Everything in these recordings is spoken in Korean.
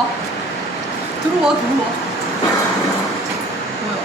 들어와. 들어와, 들어와. 뭐야?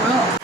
뭐야?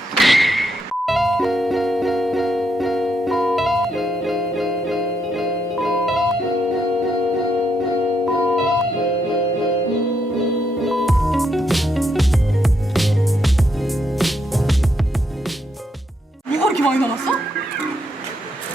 뭐가 이렇게 많이 남았어?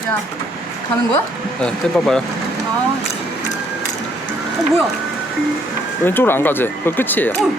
야, 가는 거야? 네, 해봐봐요. 아, 씨. 어, 뭐야? 왼쪽으로 안 가지. 그거 끝이에요. 어,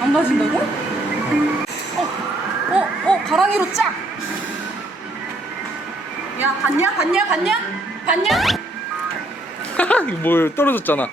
안 가진다고? 어, 어, 어, 가랑이로 쫙! 야? 갔냐? 갔냐? 갔냐? 이거 뭐예요? 떨어졌잖아.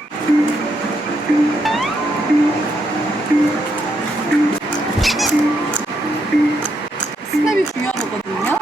스냅이 중요하거든요?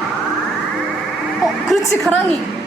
어, 그렇지, 가랑이.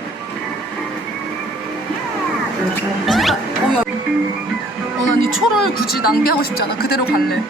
어, 난 이 초를 굳이 낭비하고 싶지 않아. 그대로 갈래.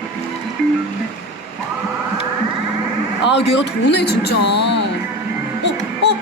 아, 얘가 도네, 진짜. 어, 어,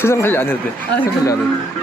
표정 관리 안 해도 돼. 아니, 표정 관리 안 해도 돼.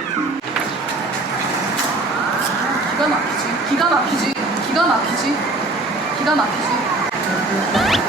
기가 막히지. 기가 막히지. 기가 막히지. 기가 막히지.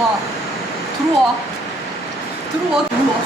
와. 들어와. 들어와, 들어와.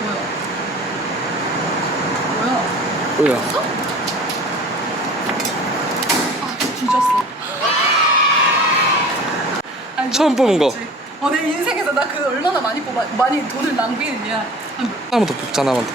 뭐야? 뭐야? 뭐야? 아, 뒤졌어. 아니, 처음 너무 뽑은 거. 어, 내 인생에서 나 그 얼마나 많이 뽑아, 많이 돈을 낭비했냐. 하나만 더 뽑자, 하나만 더.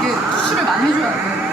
이게 푸시를 많이 해줘야 돼.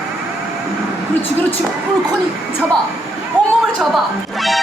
그렇지, 그렇지. 옳거니 잡아. 온몸을 잡아.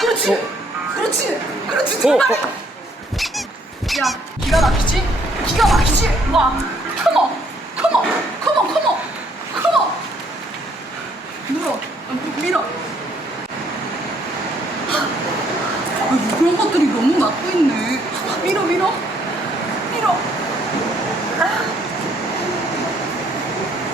그렇지. 그렇지. 그렇지. 어, 정말. 어. 야, 기가 막히지? 기가 막히지? 와, 컴온,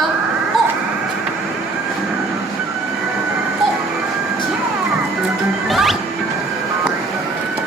가자. 어? 어?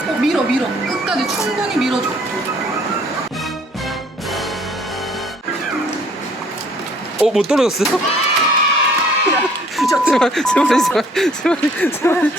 어, 밀어, 밀어. 끝까지 충분히 밀어줘. 어, 뭐 떨어졌어요? 뒤졌지? 세 마리, 세 마리, 세 마리, 세 마리, 세 마리,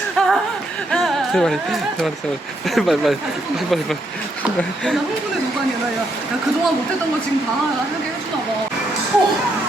세 마리, 세 마리, 세 마리, 빨리, 빨리, 빨리, 빨리, 빨리. 어, 나 흥분의 노간이야, 나. 야, 야, 그동안 못했던 거 지금 다 하게 해주나 봐. 어, 어, 어. 오! 더,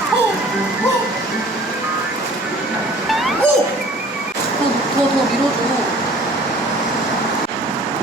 더, 더 밀어줘.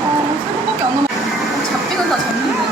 아, 세 번밖에 안 남았. 어, 잡기는 다 잡는데.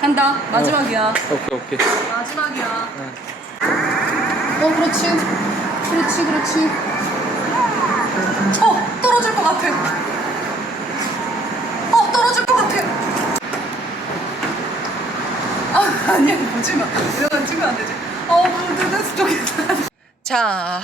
간다. 마지막이야. 오케이, 오케이. 마지막이야. 어, 그렇지. 그렇지, 그렇지. 어, 떨어질 것 같아. 어, 떨어질 것 같아. 아, 아니야, 보지 마. 이러면 찍으면 안 되지. 어, 됐어, 저기. 자,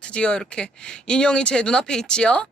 드디어 이렇게 인형이 제 눈앞에 있지요?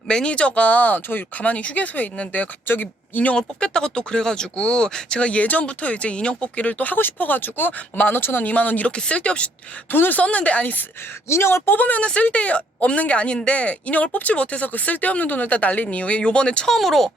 매니저가 저 가만히 휴게소에 있는데 갑자기 인형을 뽑겠다고 또 그래가지고 제가 예전부터 이제 인형 뽑기를 또 하고 싶어가지고 만 오천 원, 이만 원 이렇게 쓸데없이 돈을 썼는데 아니 쓰- 인형을 뽑으면은 쓸데없는 게 아닌데 인형을 뽑지 못해서 그 쓸데없는 돈을 다 날린 이후에 요번에 처음으로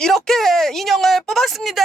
이렇게 인형을 뽑았습니다.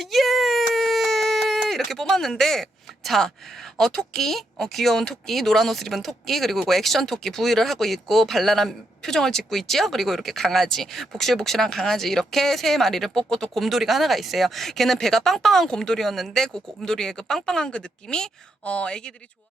예! 이렇게 뽑았는데 자 자, 어, 토끼, 어, 귀여운 토끼, 노란 옷을 입은 토끼, 그리고 이거 액션 토끼 부위를 하고 있고, 발랄한 표정을 짓고 있지요? 그리고 이렇게 강아지, 복실복실한 강아지, 이렇게 세 마리를 뽑고 또 곰돌이가 하나가 있어요. 걔는 배가 빵빵한 곰돌이였는데, 그 곰돌이의 그 빵빵한 그 느낌이, 어, 애기들이 좋아.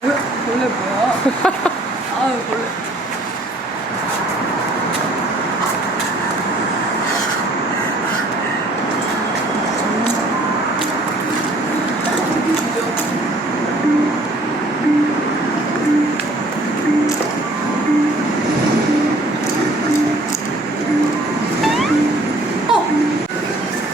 벌레 뭐야? 아유, 벌레.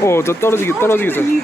어? 어, 저 떨어지기 떨어지기 전. 이,